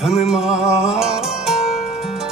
та нема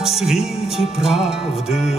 в світі правди,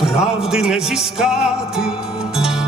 правди не зіскати,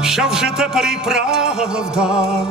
що вже тепер і правда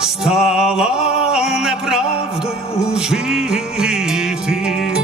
стала неправдою жити.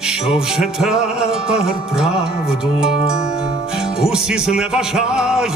Що вже тепер правду усі зневажають,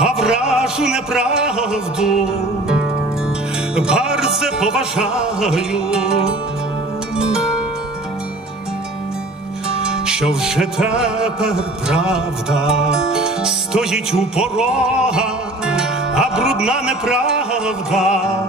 а вражу неправду bardzo поважаю, що вже тепер правда стоїть у порога, а брудна неправда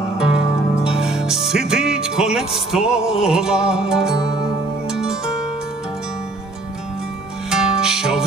сидить конець стола.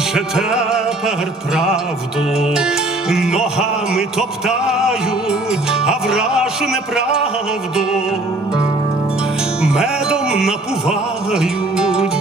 Вже тепер правду ногами топтають, а вражу неправду. Медом напувають.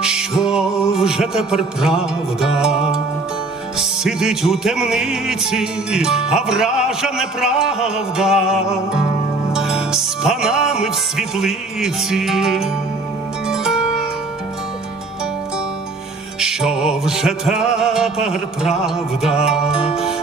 Що вже тепер правда? Сидить у темниці, а вража неправда з панами в світлиці, що вже тепер правда?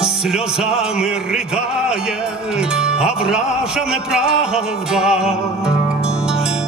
Сльозами ридає, а вража неправда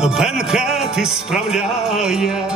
бенкети справляє.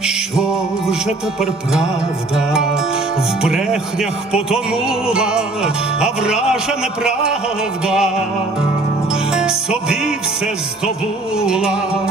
Що вже тепер правда в брехнях потонула, а вража неправда собі все здобула.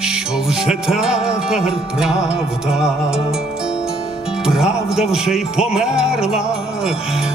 Що вже тепер правда, правда вже й померла,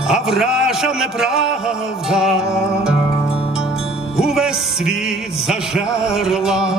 а вража неправда увесь світ зажерла.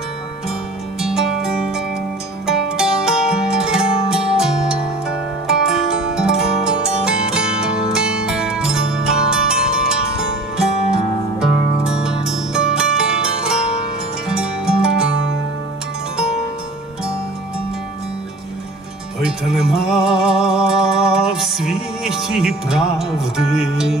Та нема в світі правди,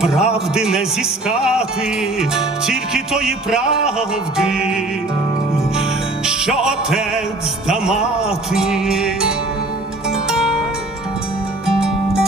правди не зіскати, тільки тої правди, що отець да мати